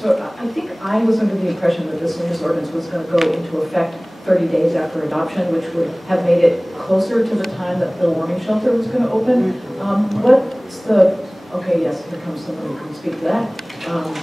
So I think I was under the impression that the Salinas ordinance was going to go into effect 30 days after adoption, which would have made it closer to the time that the warming shelter was going to open. Um, What's the, okay, yes, here comes somebody who can speak to that. Um,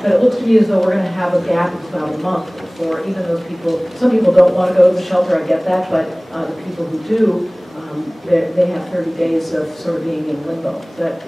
But it looks to me as though we're going to have a gap of about a month before even those people, some people don't want to go to the shelter, I get that, but uh, the people who do, um, they they have 30 days of sort of being in limbo. Is that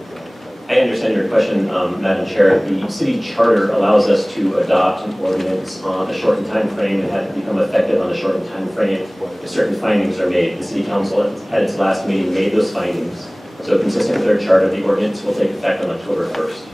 I understand your question, um, Madam Chair. The city charter allows us to adopt an ordinance on a shortened time frame and have it become effective on a shortened time frame if certain findings are made. The city council at its last meeting made those findings. So consistent with our charter, the ordinance will take effect on October 1st.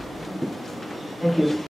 Thank you.